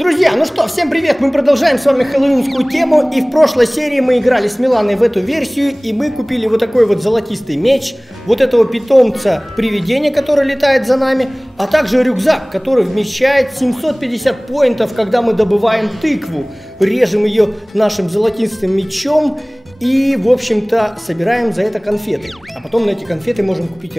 Друзья, ну что, всем привет! Мы продолжаем с вами хэллоуинскую тему, и в прошлой серии мы играли с Миланой в эту версию, и мы купили вот такой вот золотистый меч, вот этого питомца привидения, который летает за нами, а также рюкзак, который вмещает 750 поинтов, когда мы добываем тыкву, режем ее нашим золотистым мечом, и, в общем-то, собираем за это конфеты. А потом на эти конфеты можем купить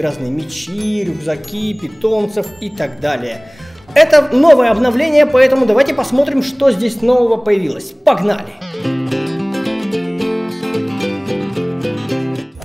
разные мечи, рюкзаки, питомцев и так далее. Это новое обновление, поэтому давайте посмотрим, что здесь нового появилось. Погнали!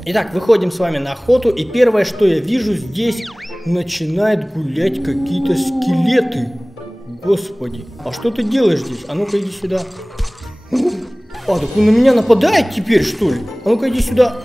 Итак, выходим с вами на охоту, и первое, что я вижу, здесь начинают гулять какие-то скелеты. Господи, а что ты делаешь здесь? А ну-ка иди сюда. А, так он на меня нападает теперь, что ли? А ну-ка иди сюда.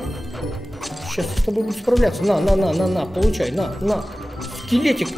Сейчас я с тобой буду справляться. На, на, на, на, на, получай, на, на. Скелетик,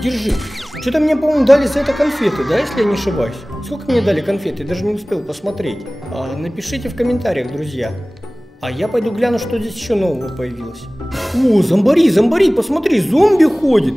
держи. Что-то мне, по-моему, дали за это конфеты, да, если я не ошибаюсь? Сколько мне дали конфеты? Я даже не успел посмотреть. А, напишите в комментариях, друзья. А я пойду гляну, что здесь еще нового появилось. О, зомбари, зомбари, посмотри, зомби ходит.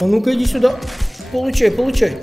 А ну-ка иди сюда. Получай, получай.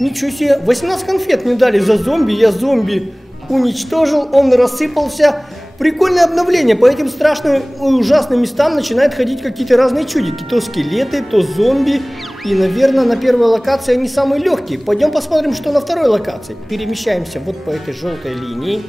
Ничего себе, 18 конфет мне дали за зомби, я зомби уничтожил, он рассыпался. Прикольное обновление. По этим страшным и ужасным местам начинают ходить какие-то разные чудики. То скелеты, то зомби. И, наверное, на первой локации они самые легкие. Пойдем посмотрим, что на второй локации. Перемещаемся вот по этой желтой линии.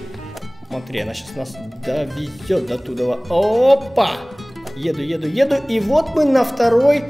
Смотри, она сейчас нас довезет до туда. Опа! Еду, еду, еду. И вот мы на второй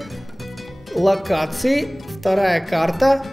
локации. Вторая карта.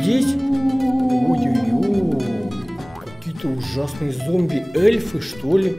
Здесь... Какие-то ужасные зомби-эльфы, что ли?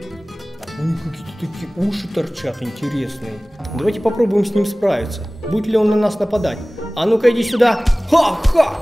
У них какие-то такие уши торчат интересные. Давайте попробуем с ним справиться. Будет ли он на нас нападать? А ну-ка иди сюда. Ха-ха!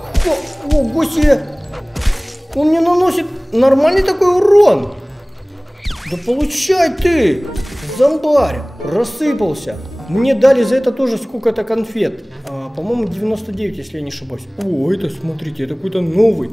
Ого себе! Он мне наносит нормальный такой урон. Да получай ты! Зомбарь! Рассыпался. Мне дали за это тоже сколько-то конфет. А, по-моему, 99, если я не ошибаюсь. О, это, смотрите, это какой-то новый.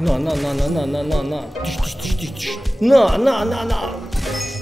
На, на, на, на, на, на, на, на. Тиш, тиш, тиш, тиш. На, на, на, на.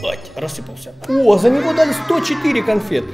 Ать, рассыпался. О, за него дали 104 конфет.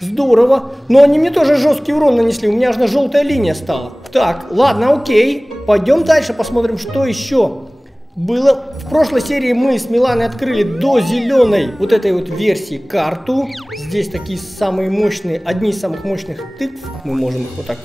Здорово. Но они мне тоже жесткий урон нанесли. У меня аж на желтая линия стала. Так, ладно, окей. Пойдем дальше посмотрим, что еще было. В прошлой серии мы с Миланой открыли до зеленой вот этой вот версии карту. Здесь такие самые мощные, одни из самых мощных тыкв. Мы можем их вот так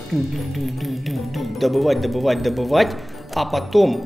добывать, добывать, добывать а потом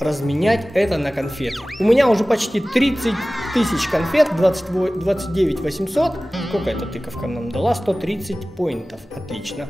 разменять это на конфеты. У меня уже почти 30 тысяч конфет, 20, 29 800. Сколько эта тыковка нам дала? 130 поинтов. Отлично.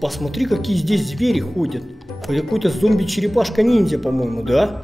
Посмотри, какие здесь звери ходят. Какой-то зомби-черепашка-ниндзя, по-моему, да?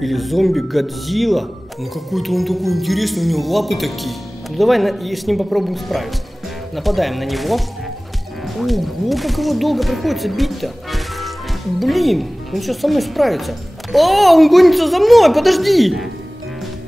Или зомби-годзилла. Ну какой-то он такой интересный, у него лапы такие. Ну давай на, и с ним попробуем справиться. Нападаем на него. Ого, как его долго приходится бить-то. Блин, он сейчас со мной справится. А, он гонится за мной, подожди.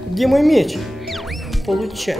Где мой меч? Получай.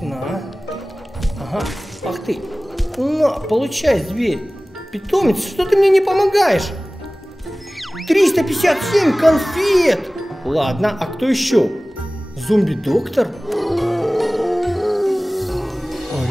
На. Ага, ах ты. На, получай, зверь. Питомец, что ты мне не помогаешь? 357 конфет! Ладно, а кто еще? Зомби-доктор?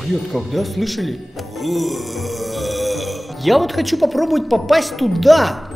Орет, когда слышали? Я вот хочу попробовать попасть туда.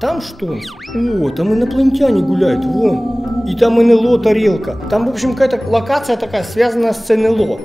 Там что? О, там инопланетяне гуляют, вон. И там НЛО тарелка. Там, в общем, какая-то локация такая, связанная с НЛО.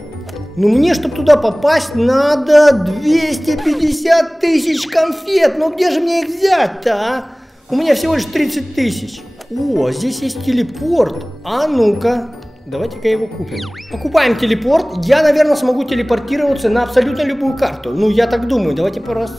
Но мне, чтобы туда попасть, надо 250 тысяч конфет. Но где же мне их взять-то, а? У меня всего лишь 30 тысяч. О, здесь есть телепорт. А ну-ка, Давайте-ка его купим. Покупаем телепорт. Я, наверное, смогу телепортироваться на абсолютно любую карту. Ну, я так думаю. Давайте прос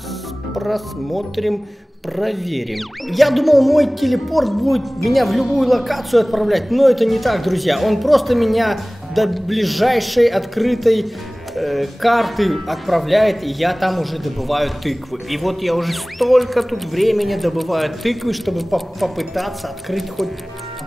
просмотрим, проверим. Я думал, мой телепорт будет меня в любую локацию отправлять, но это не так, друзья. Он просто меня до ближайшей открытой э, карты отправляет, и я там уже добываю тыквы. И вот я уже столько тут времени добываю тыквы, чтобы по попытаться открыть хоть,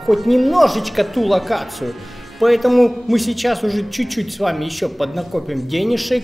хоть немножечко ту локацию. Поэтому мы сейчас уже чуть-чуть с вами еще поднакопим денежек.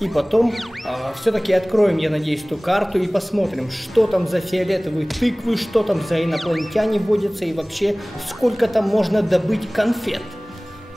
И потом э, все-таки откроем, я надеюсь, ту карту и посмотрим, что там за фиолетовые тыквы, что там за инопланетяне водятся и вообще сколько там можно добыть конфет.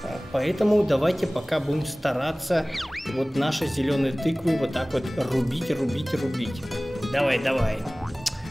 А, поэтому давайте пока будем стараться вот наши зеленые тыквы вот так вот рубить, рубить, рубить. Давай, давай.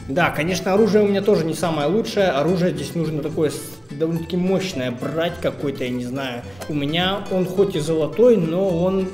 Да, конечно, оружие у меня тоже не самое лучшее. Оружие здесь нужно такое довольно-таки мощное брать какой-то, я не знаю. У меня он хоть и золотой, но он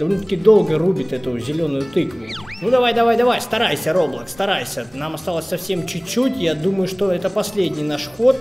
довольно-таки долго рубит эту зеленую тыкву. Ну давай, давай, давай, старайся, Роблок, старайся. Нам осталось совсем чуть-чуть. Я думаю, что это последний наш ход.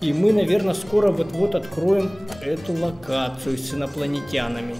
И мы, наверное, скоро вот-вот откроем эту локацию с инопланетянами.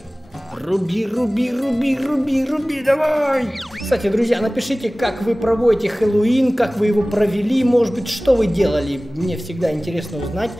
Руби, руби, руби, руби, руби, давай! Кстати, друзья, напишите, как вы проводите Хэллоуин, как вы его провели, может быть, что вы делали. Мне всегда интересно узнать,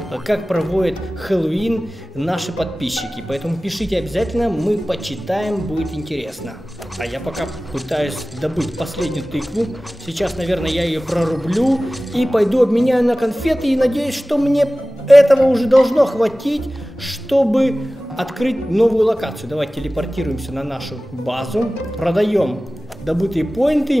как проводят Хэллоуин наши подписчики. Поэтому пишите обязательно, мы почитаем, будет интересно. А я пока пытаюсь добыть последнюю тыкву. Сейчас, наверное, я ее прорублю и пойду обменяю на конфеты и надеюсь, что мне этого уже должно хватить, чтобы открыть новую локацию. Давайте телепортируемся на нашу базу, продаем добытые поинты,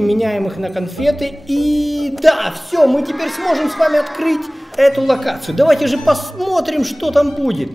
меняем их на конфеты. И да, все, мы теперь сможем с вами открыть эту локацию. Давайте же посмотрим, что там будет.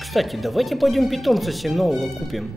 Кстати, давайте пойдем питомца себе нового купим.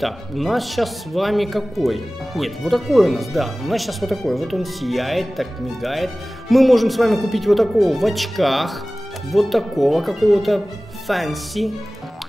Так, у нас сейчас с вами какой? Нет, вот такой у нас, да. У нас сейчас вот такой. Вот он сияет, так мигает. Мы можем с вами купить вот такого в очках. Вот такого какого-то fancy.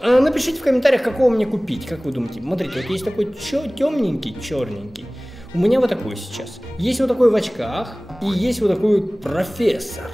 А, напишите в комментариях, какого мне купить, как вы думаете. Смотрите, вот есть такой темненький, черненький. У меня вот такой сейчас. Есть вот такой в очках, и есть вот такой профессор.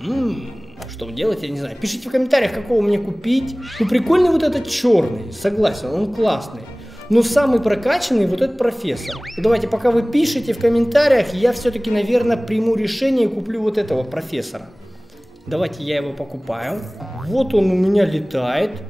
Ммм, что делать, я не знаю. Пишите в комментариях, какого мне купить. Ну, прикольный вот этот черный, согласен, он классный. Но самый прокачанный вот этот профессор. Давайте, пока вы пишете в комментариях, я все-таки, наверное, приму решение и куплю вот этого профессора. Давайте я его покупаю. Вот он у меня летает.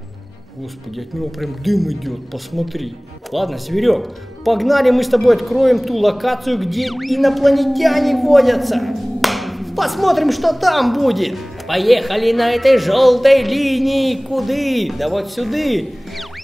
Господи, от него прям дым идет, посмотри. Ладно, Северек, погнали мы с тобой откроем ту локацию, где инопланетяне водятся. Посмотрим, что там будет. Поехали на этой желтой линии. Куды? Да вот сюды.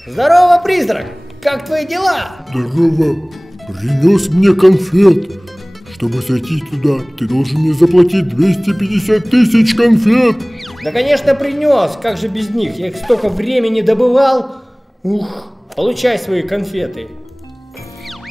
Здорово, призрак. Как твои дела? Здорово. Принес мне конфет. Чтобы зайти туда, ты должен мне заплатить 250 тысяч конфет. Да, конечно, принес. Как же без них? Я их столько времени добывал. Ух, получай свои конфеты.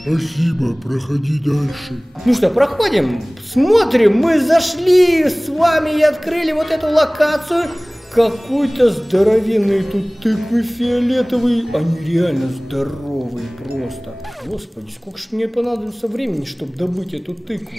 Спасибо, проходи дальше. Ну что, проходим, смотрим, мы зашли с вами и открыли вот эту локацию. Какой-то здоровенный тут тыквы фиолетовый, они реально здоровые просто. Господи, сколько ж мне понадобится времени, чтобы добыть эту тыкву.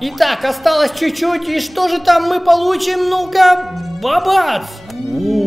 Итак, осталось чуть-чуть, и что же там мы получим? Ну-ка, бабац! Ух,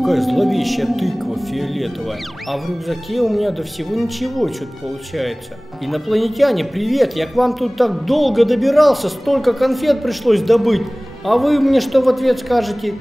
какая зловещая тыква фиолетовая. А в рюкзаке у меня до всего ничего что-то получается. Инопланетяне, привет! Я к вам тут так долго добирался, столько конфет пришлось добыть. А вы мне что в ответ скажете?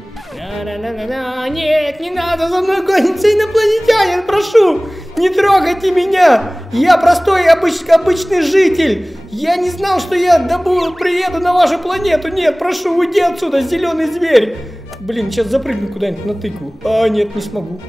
Нет, не надо за мной гониться, инопланетянин, прошу! Не трогайте меня! Я простой обыч, обычный житель! Я не знал, что я добу, приеду на вашу планету! Нет, прошу, уйди отсюда, зеленый зверь! Блин, сейчас запрыгну куда-нибудь на тыкву. А, нет, не смогу.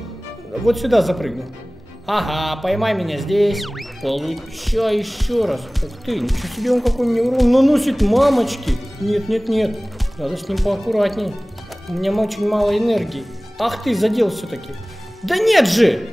Вот сюда запрыгну. Ага, поймай меня здесь. Получай еще раз. Ух ты, ничего себе он какой не урон наносит мамочки. Нет, нет, нет. Надо с ним поаккуратней. У меня очень мало энергии. Ах ты, задел все-таки. Да нет же!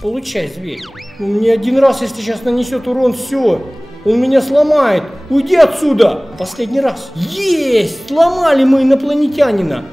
Получай, зверь. Мне один раз, если сейчас нанесет урон, все. Он меня сломает. Уйди отсюда. Последний раз. Есть! Сломали мы инопланетянина.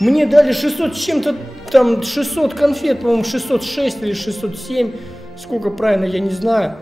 Мне дали 600 с чем-то, там 600 конфет, по-моему, 606 или 607. Сколько правильно, я не знаю.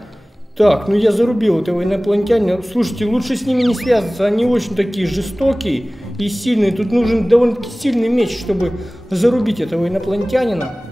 Так, ну я зарубил этого инопланетянина. Слушайте, лучше с ними не связываться. Они очень такие жестокие и сильные. Тут нужен довольно-таки сильный меч, чтобы зарубить этого инопланетянина.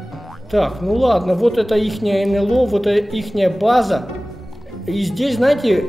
Так, ну ладно, вот это ихняя НЛО, вот это ихняя база. И здесь, знаете,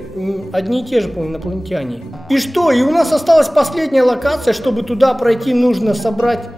одни и те же, инопланетяне. И что? И у нас осталась последняя локация, чтобы туда пройти, нужно собрать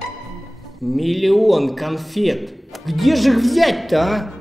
миллион конфет. Где же их взять-то, а?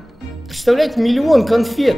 Представляете, миллион конфет.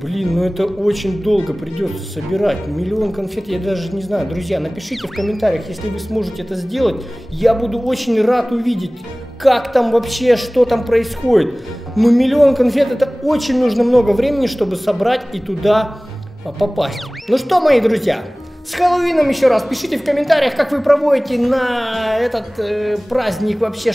Блин, ну это очень долго придется собирать. Миллион конфет, я даже не знаю. Друзья, напишите в комментариях, если вы сможете это сделать. Я буду очень рад увидеть, как там вообще, что там происходит. Ну, миллион конфет, это очень нужно много времени, чтобы собрать и туда а, попасть. Ну что, мои друзья, С Хэллоуином еще раз. Пишите в комментариях, как вы проводите на этот э, праздник вообще,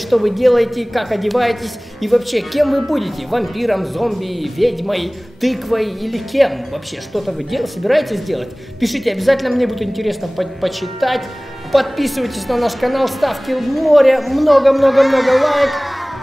что вы делаете, как одеваетесь и вообще, кем вы будете. Вампиром, зомби, ведьмой, тыквой или кем вообще. Что-то вы дел собираетесь делать? Пишите обязательно, мне будет интересно по почитать. Подписывайтесь на наш канал, ставьте море, много-много-много лайк.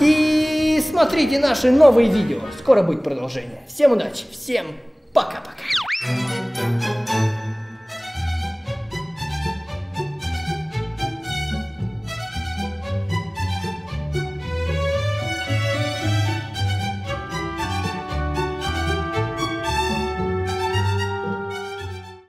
И смотрите наши новые видео. Скоро будет продолжение. Всем удачи, всем пока-пока.